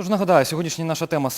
Тож нагадаю, сьогоднішня наша тема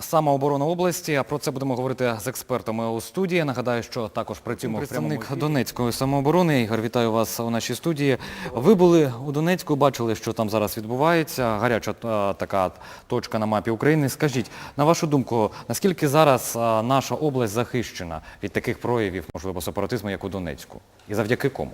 самооборона області. А про це будемо говорити з експертами у студії. Нагадаю, що також працюємо представник Донецької самооборони. Ігор, вітаю вас у нашій студії. Ви були у Донецьку, бачили, що там зараз відбувається. Гаряча е, така точка на мапі України. Скажіть, на вашу думку, наскільки зараз е, наша область захищена від таких проявів, можливо, сепаратизму, як у Донецьку? І завдяки кому?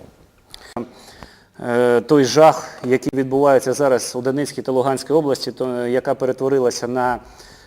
Е, той жах, який відбувається зараз у Донецькій та Луганській області, то, яка перетворилася на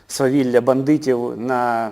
свавілля бандитів, на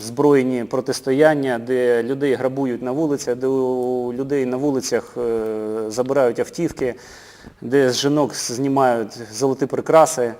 збройні протистояння, де людей грабують на вулицях, де у людей на вулицях е, забирають автівки, де з жінок знімають золоті прикраси.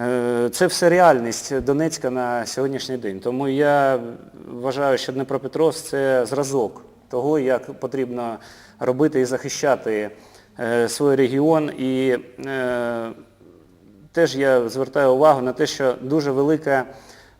Е, Це все реальність Донецька на сьогоднішній день. Тому я вважаю, що Дніпропетровськ – це зразок того, як потрібно робити і захищати е, свій регіон. І е, теж я звертаю увагу на те, що дуже велика,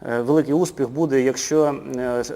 е, великий успіх буде, якщо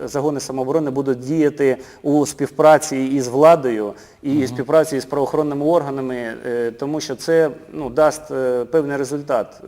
загони самооборони будуть діяти у співпраці із владою і співпраці з правоохоронними органами, тому що це ну, дасть певний результат.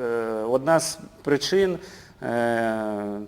Одна з причин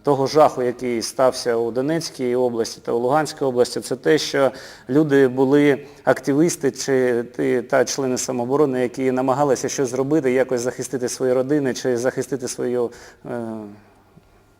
того жаху, який стався у Донецькій області та у Луганській області, це те, що люди були активісти чи та члени самооборони, які намагалися щось зробити, якось захистити свої родини чи захистити свою е,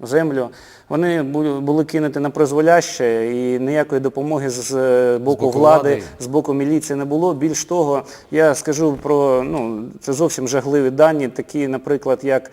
землю. Вони були кинуті на призволяще і ніякої допомоги з е, боку боку влади, влади. з боку міліції не було. Більш того, я скажу про, ну, це зовсім жахливі дані, такі, наприклад, як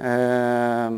е,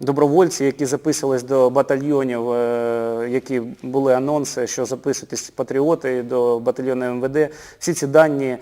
добровольці, які записувались до батальйонів, е, які були анонси, що записуйтесь патріоти до батальйону МВД. Всі ці дані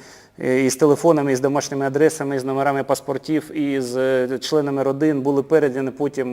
е, із телефонами, із домашніми адресами, з номерами паспортів, і з е, членами родин були передані потім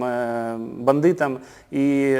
бандитам. І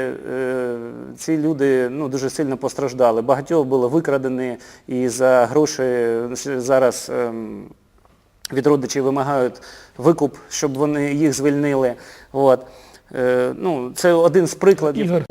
ці люди ну, дуже сильно постраждали. Багатьох було викрадені і за гроші зараз ем, від родичів вимагають викуп, щоб вони їх звільнили. От. Е, ну, це один з прикладів. Ігор,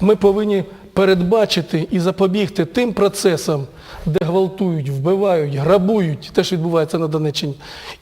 ми повинні передбачити і запобігти тим процесам, де гвалтують, вбивають, грабують, те, що відбувається на Донеччині.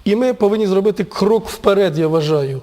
І ми повинні зробити крок вперед, я вважаю.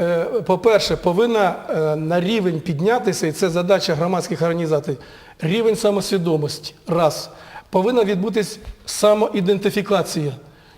Е, По-перше, повинна е, на рівень піднятися, і це задача громадських організацій, рівень самосвідомості. Раз. Повинна відбутись самоідентифікація.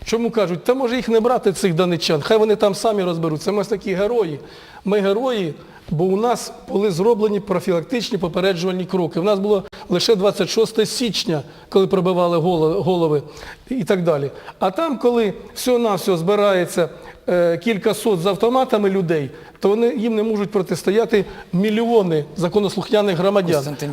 Чому кажуть, та може їх не брати, цих даничан, хай вони там самі розберуться. Ми ось такі герої. Ми герої, бо у нас були зроблені профілактичні попереджувальні кроки. У нас було лише 26 січня, коли пробивали голови і так далі. А там, коли всього-навсього збирається е, кілька сот з автоматами людей, то вони їм не можуть протистояти мільйони законослухняних громадян. Костянтин,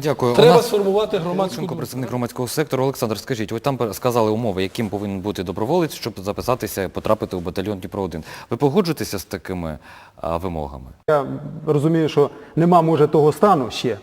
дякую. Треба нас- сформувати громадську думку. представник громадського сектору. Олександр, скажіть, ви там сказали умови, яким повинен бути доброволець, щоб записатися і потрапити у батальйон Дніпро-1. Ви погоджуєтеся з такими а, вимогами? Я розумію, що нема, може, того стану ще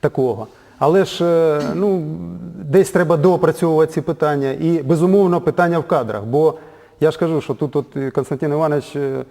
такого. Але ж е, ну, десь треба доопрацьовувати ці питання. І, безумовно, питання в кадрах. Бо я ж кажу, що тут от Константин Іванович е,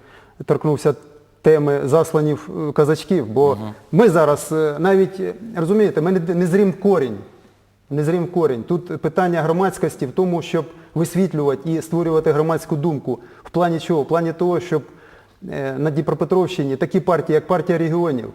торкнувся теми засланів е, казачків. Бо ми зараз навіть, розумієте, ми не, зрім корінь. Не зрім корінь. Тут питання громадськості в тому, щоб висвітлювати і створювати громадську думку. В плані чого? В плані того, щоб на Дніпропетровщині такі партії, як партія регіонів,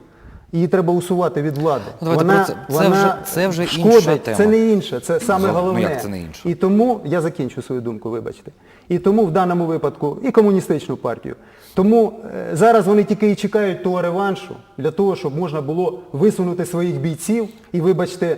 її треба усувати від влади. Ну, давайте про це. Це вже- це вже інша тема. Це не інше, це саме Ну, головне. як це не інше? І тому, я закінчу свою думку, вибачте. І тому в даному випадку і комуністичну партію. Тому е, зараз вони тільки і чекають того реваншу для того, щоб можна було висунути своїх бійців і, вибачте,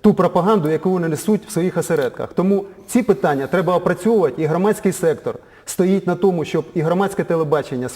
ту пропаганду, яку вони несуть в своїх осередках. Тому ці питання треба опрацьовувати, і громадський сектор стоїть на тому, щоб і громадське телебачення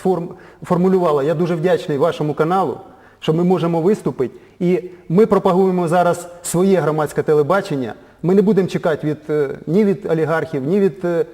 формулювало. Я дуже вдячний вашому каналу, що ми можемо виступити. І ми пропагуємо зараз своє громадське телебачення. Ми не будемо чекати від, е, ні від олігархів, ні від е,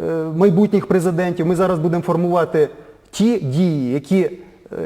е, майбутніх президентів. Ми зараз будемо формувати ті дії, які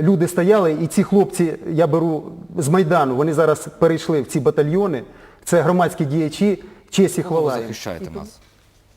люди стояли, і ці хлопці, я беру з Майдану, вони зараз перейшли в ці батальйони. Це громадські діячі, честь і Ви хвала. їм. захищаєте нас.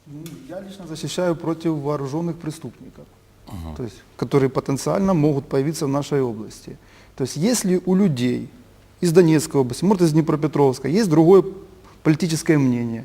Ну, Я лично защищаю против вооруженных преступников, то есть, которые потенциально могут появиться в нашей области. То есть если у людей из Донецкой области, может из Днепропетровска, есть другое политическое мнение,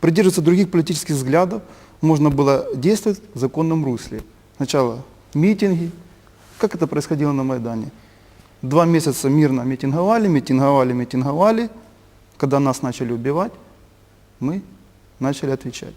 придерживаться других политических взглядов, можно было действовать в законном русле. Сначала митинги. Как это происходило на Майдане? Два месяца мирно митинговали, митинговали, митинговали. Когда нас начали убивать, мы начали отвечать.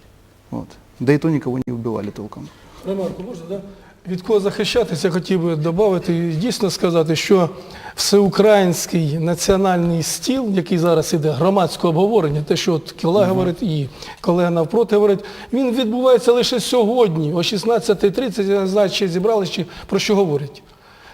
Вот. Да и то никого не убивали толком. Ремарку можно, да? Від кого захищатися, я хотів би додати і дійсно сказати, що всеукраїнський національний стіл, який зараз іде, громадське обговорення, те, що от колега говорить і колега навпроти говорить, він відбувається лише сьогодні, о 16.30, я не знаю, чи зібрались, чи про що говорять.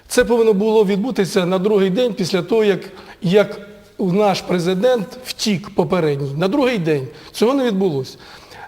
Це повинно було відбутися на другий день після того, як, як наш президент втік попередній. На другий день. Цього не відбулося.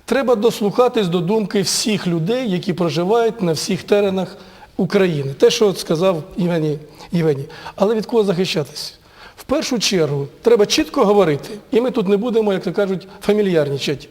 Треба дослухатись до думки всіх людей, які проживають на всіх теренах України. Те, що от сказав Євгеній. Євгеній. Але від кого захищатись? В першу чергу треба чітко говорити, і ми тут не будемо, як то кажуть, фамільярничати.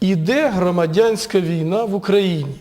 Іде громадянська війна в Україні.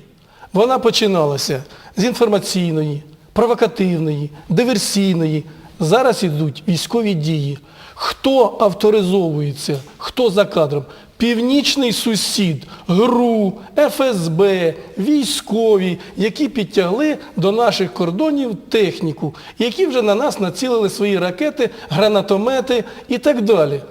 Вона починалася з інформаційної, провокативної, диверсійної. Зараз йдуть військові дії. Хто авторизовується, хто за кадром? Північний сусід, ГРУ, ФСБ, військові, які підтягли до наших кордонів техніку, які вже на нас націлили свої ракети, гранатомети і так далі.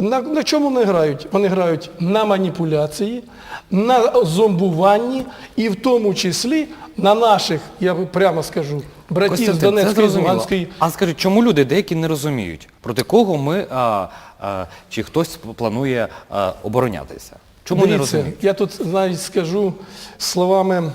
На, на чому вони грають? Вони грають на маніпуляції, на зомбуванні і в тому числі на наших, я прямо скажу, братів з Донецької. Луганської. А скажіть, чому люди деякі не розуміють, проти кого ми, а, а, чи хтось планує а, оборонятися? Чому не Дивіться, розуміють? я тут навіть скажу словами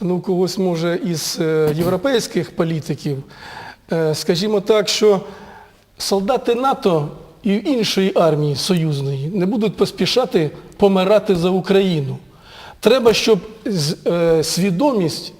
ну, когось може із е, європейських політиків. Е, скажімо так, що солдати НАТО і іншої армії союзної не будуть поспішати помирати за Україну. Треба, щоб е, свідомість,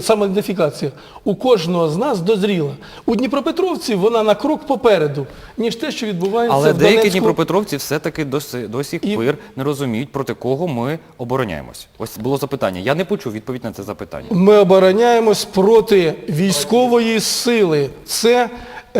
самоідентифікація у кожного з нас дозріла. У Дніпропетровців вона на крок попереду, ніж те, що відбувається Але в деякі дніпропетровці все-таки до, си- сих І- пір не розуміють, проти кого ми обороняємось. Ось було запитання. Я не почув відповідь на це запитання. Ми обороняємось проти військової сили. Це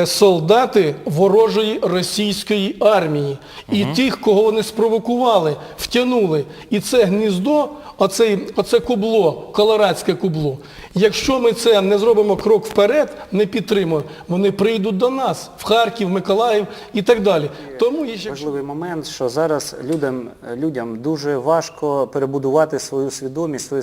солдати ворожої російської армії. І тих, кого вони спровокували, втягнули. І це гніздо, оцей, оце кубло, колорадське кубло. Якщо ми це не зробимо крок вперед, не підтримуємо, вони прийдуть до нас в Харків, Миколаїв і так далі. Тому є ще Важливий момент, що зараз людям, людям дуже важко перебудувати свою свідомість, своє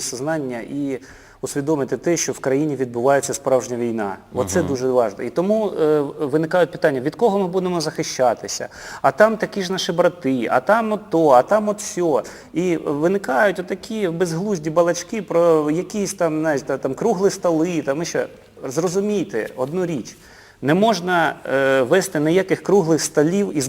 сознання і усвідомити те, що в країні відбувається справжня війна. Оце дуже важливо. І тому е, виникають питання, від кого ми будемо захищатися? А там такі ж наші брати, а там от то, а там от сьо. І виникають отакі безглузді балачки про якісь там, знаєте, там кругли столи, там і ще. Зрозумійте одну річ. Не можна е, вести ніяких круглих столів із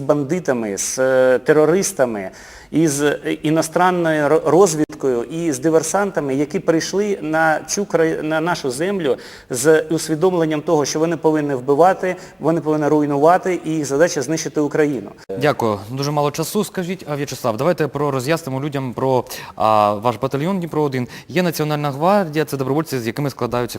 бандитами, з е, терористами, із е, іностранною розвідкою і з диверсантами, які прийшли на цю на нашу землю з усвідомленням того, що вони повинні вбивати, вони повинні руйнувати, і їх задача знищити Україну. Дякую. Дуже мало часу. Скажіть, а В'ячеслав, давайте про роз'яснимо людям про а, ваш батальйон Дніпро-1. Є Національна гвардія, це добровольці, з якими складаються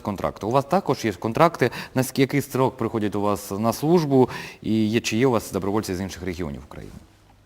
контракти. У вас також є контракти, на який строк приходять у вас на службу, і є, чи є у вас добровольці з інших регіонів України?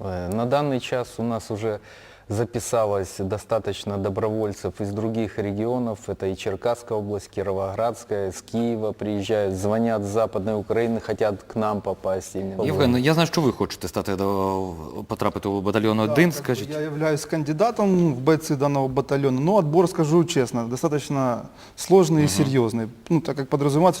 Э, На даний час у нас уже записалось достаточно добровольцев из других регионов. Это и Черкасская область, Кировоградская, с Киева приезжают, звонят с Западной Украины, хотят к нам попасть. именно. Євген, я знаю, що ви хочете стати до потрапити у батальйон 1, скажіть. Я являюсь кандидатом в бойцы данного батальона, но отбор, скажу честно, достаточно сложный и серьезный. Ну, так как подразумевается,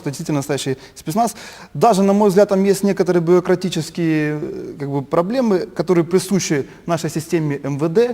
что действительно настоящий спецназ. Даже, на мой взгляд, там есть некоторые бюрократические э, как бы, проблемы, которые присущи нашей системе МВД.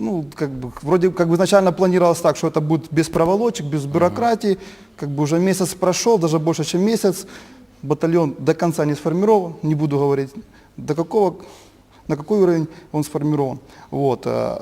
Ну, как бы, вроде как бы изначально планировалось так, что это будет без проволочек, без бюрократии. Как бы уже месяц прошел, даже больше, чем месяц. Батальон до конца не сформирован, не буду говорить, до какого, на какой уровень он сформирован. Вот. э,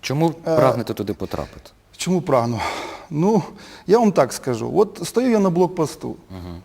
Чому прагнете туди потрапити? Чему прагну? Ну, я вам так скажу. Вот стою я на блокпосту,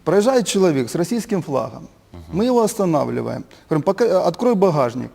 проезжает человек с российским флагом, мы его останавливаем, говорим, «Пока- э, открой багажник.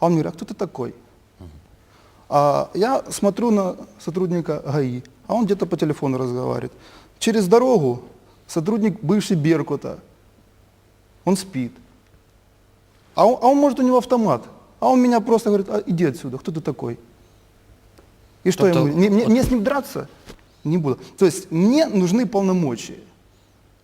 А он говорит, а кто ты такой? А я смотрю на сотрудника ГАИ, а он где-то по телефону разговаривает. Через дорогу сотрудник бывший Беркута, он спит. А он, а он может у него автомат. А он меня просто говорит, а, иди отсюда, кто ты такой? И что ему, мне, мне- мне с ним драться? Не буду. То есть мне нужны полномочия,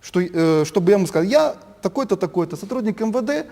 что, э, чтобы я ему сказал, я такой-то, такой-то, сотрудник МВД,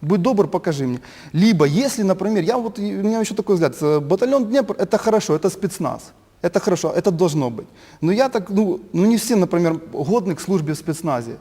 будь добр, покажи мне. Либо, если, например, я вот, у меня еще такой взгляд, э, батальон Днепр, это хорошо, это спецназ. Это хорошо, это должно быть. Но я так, ну, ну не все, например, годны к службе в спецназе,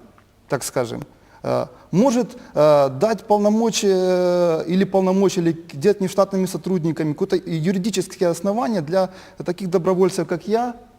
так скажем. Э, Может э, дать полномочия э, или полномочия, или где-то нештатными сотрудниками, какое-то юридическое основание для таких добровольцев, как я, э,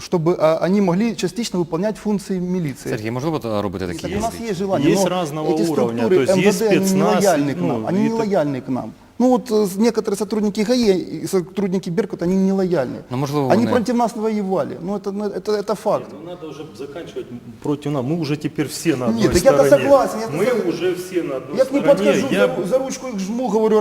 чтобы а, они могли частично выполнять функции милиции. Сергій, можливо та- робити такі Так у нас дії? есть желание, Есть но разного эти уровня, структуры то есть есть МВД, они не спецназ, лояльны к ну, нам, они и не так- лояльны к нам. Ну вот э, некоторые сотрудники ГАИ и сотрудники Беркута, они не лояльны. Ну, можливо, они вони- против нас воевали, ну это, ну, это, это факт. Ну, надо уже заканчивать против нас. Мы уже теперь все на одной Нет, так я-то стороне. согласен, я-то Мы согласен. уже все на одной Я к ним стороне. подхожу, я за, за ручку их жму, говорю,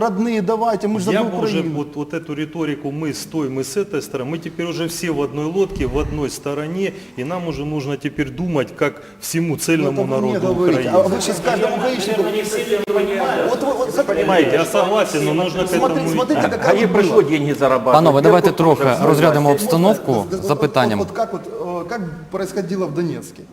родные, давайте, мы же за я одну бы уже Украину. вот, вот эту риторику мы с той, мы с этой стороны, мы теперь уже все в одной лодке, в одной стороне, и нам уже нужно теперь думать, как всему Ну, цельному это вы мне народу говорите, Украины. а вы сейчас каждому гаишнику... Вот, вы- вот, Понимаете, я согласен, но нужно к Смотрите, этому смотрите, идти. какая Они пришло деньги зарабатывать. Панове, давайте Беркут трохи тоже розрядимо власти. обстановку Вот, вот, запитанням. Вот, как, вот, э, как происходило в Донецке.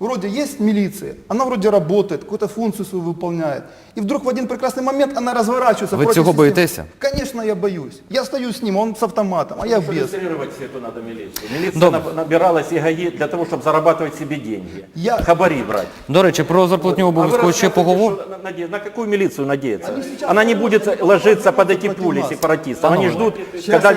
Вроде есть милиция, она вроде работает, какую-то функцию свою выполняет. И вдруг в один прекрасный момент она разворачивается. Вы против цього системы. боїтеся? Конечно, я боюсь. Я стою с ним, он с автоматом, а я без. Регистрировать все это надо милицию. Милиция Добре. наб- набиралась и ГАИ для того, чтобы зарабатывать себе деньги. Я- Хабари брать. До речі, про зарплатню А вы обов'язково ще рассказываете, поговоримо. что на, наде- на какую милицию надеяться? Она не будет ложиться под эти против пули нас. сепаратистов. Они ждут, Щас когда якраз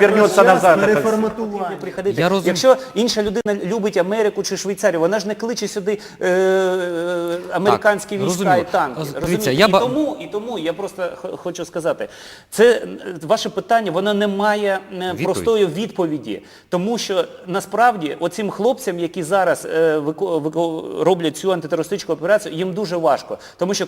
вернется час назад. это- переформатування. приходити. Я розум- Якщо інша людина любить Америку чи Швейцарію, вона ж не кличе сюди е, е, американські Так, війська розумію. і танки. Дивіться, розумієте? я і, ба- тому, і тому я просто х- хочу сказати, це е, ваше питання, воно не має е, Відповідь. простої відповіді. Тому що насправді оцим хлопцям, які зараз е, вико- вико- роблять цю антитерористичну операцію, їм дуже важко. Тому що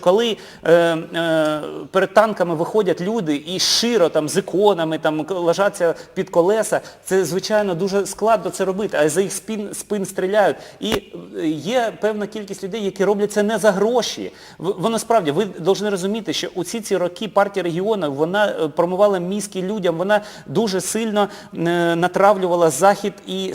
коли е, е, перед танками виходять люди і широ там з іконами там к- ложаться під колеса, це звичайно дуже складно це робити, а за їх спін, спин стріляють. І е, є певна кількість людей, які роблять це не за гроші. Воно справді, ви повинні розуміти, що у ці ці роки партія регіону, вона е, промивала мізки людям, вона дуже сильно е, натравлювала захід і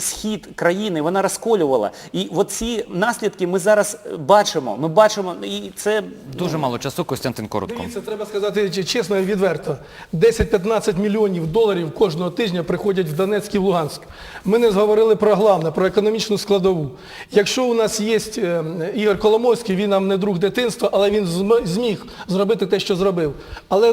схід країни, вона розколювала. І от ці наслідки ми зараз е, бачимо. Ми бачимо, і це Дуже мало часу, Костянтин коротко. Дивіться, треба сказати чесно і відверто. 10-15 мільйонів доларів кожного тижня приходять в Донецьк і в Луганськ. Ми не зговорили про головне, про економічну складову. Якщо у нас є е, Ігор Коломойський, він нам не друг дитинства, але він зміг зробити те, що зробив. Але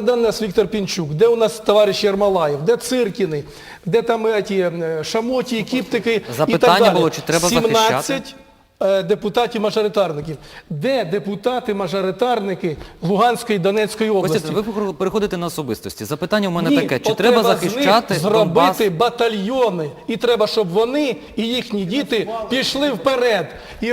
де у нас Віктор Пінчук, де у нас товариш Єрмалаєв, де Циркіни, де там е, ті е, Шамоті, Кіптики і так далі. було, чи треба 17 захищати? Е, депутатів-мажоритарників. Де депутати-мажоритарники Луганської і Донецької області? Костянтин, ви переходите на особистості. Запитання у мене Ні, таке, чи от треба з них захищати зробити Донбас? батальйони. І треба, щоб вони і їхні діти пішли вперед. І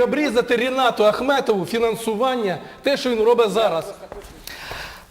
обрізати Рінату Ахметову фінансування, те, що він робить зараз.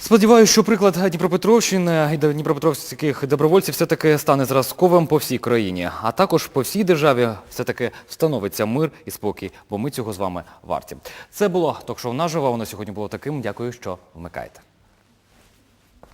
Сподіваюся, що приклад Дніпропетровщини і дніпропетровських добровольців все-таки стане зразковим по всій країні, а також по всій державі все-таки встановиться мир і спокій, бо ми цього з вами варті. Це було ток-шоу «Наживо», воно сьогодні було таким. Дякую, що вмикаєте.